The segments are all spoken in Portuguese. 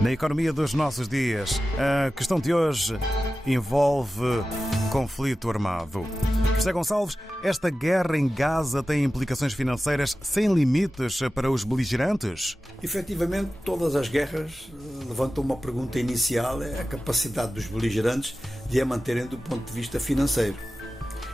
Na economia dos nossos dias, a questão de hoje envolve conflito armado. José Gonçalves, esta guerra em Gaza tem implicações financeiras sem limites para os beligerantes? Efetivamente, todas as guerras levantam uma pergunta inicial: é a capacidade dos beligerantes de a manterem do ponto de vista financeiro.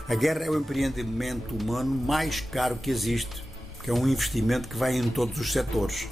A guerra é o empreendimento humano mais caro que existe, que é um investimento que vai em todos os setores.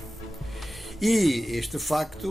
E este facto,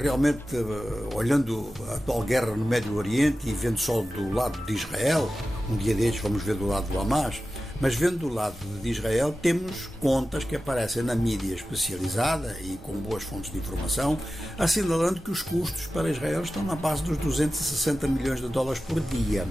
realmente, olhando a atual guerra no Médio Oriente e vendo só do lado de Israel, um dia destes vamos ver do lado do Hamas, mas vendo do lado de Israel, temos contas que aparecem na mídia especializada e com boas fontes de informação, assinalando que os custos para Israel estão na base dos 260 milhões de dólares por dia.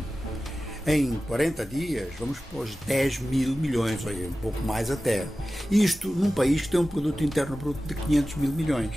Em 40 dias, vamos pôr 10 mil milhões, ou um pouco mais até. Isto num país que tem um produto interno bruto de 500 mil milhões.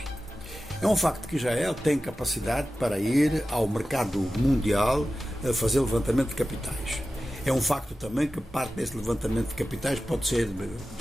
É um facto que Israel tem capacidade para ir ao mercado mundial a fazer levantamento de capitais. É um facto também que parte desse levantamento de capitais pode ser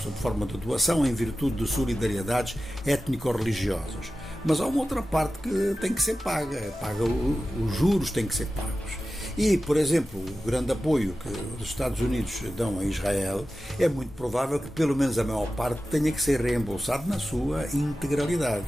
sob forma de doação em virtude de solidariedades étnico-religiosas. Mas há uma outra parte que tem que ser paga, paga os juros têm que ser pagos. E, por exemplo, o grande apoio que os Estados Unidos dão a Israel é muito provável que pelo menos a maior parte tenha que ser reembolsado na sua integralidade.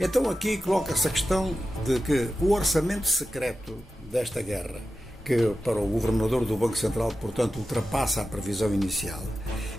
Então aqui coloca-se a questão de que o orçamento secreto desta guerra, que para o governador do Banco Central, portanto, ultrapassa a previsão inicial,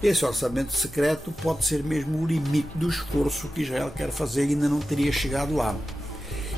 esse orçamento secreto pode ser mesmo o limite do esforço que Israel quer fazer e ainda não teria chegado lá.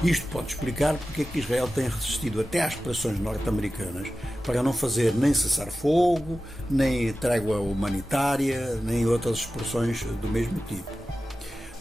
Isto pode explicar porque é que Israel tem resistido até às pressões norte-americanas para não fazer nem cessar-fogo, nem trégua humanitária, nem outras expressões do mesmo tipo.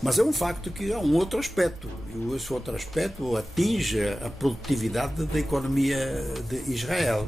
Mas é um facto que há um outro aspecto, e esse outro aspecto atinge a produtividade da economia de Israel.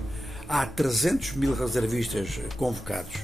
Há 300 mil reservistas convocados,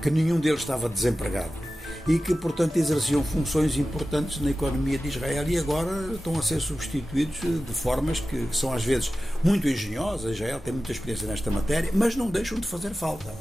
que nenhum deles estava desempregado e que, portanto, exerciam funções importantes na economia de Israel e agora estão a ser substituídos de formas que são às vezes muito engenhosas. Israel tem muita experiência nesta matéria, mas não deixam de fazer falta.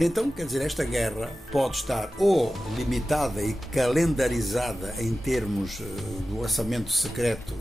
Então, quer dizer, esta guerra pode estar ou limitada e calendarizada em termos eh, do orçamento secreto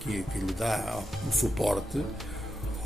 que, que lhe dá o suporte,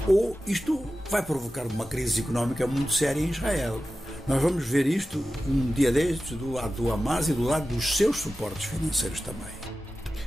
ou isto vai provocar uma crise económica muito séria em Israel. Nós vamos ver isto um dia destes do lado do Hamas e do lado dos seus suportes financeiros também.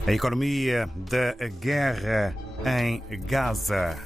A economia da guerra em Gaza.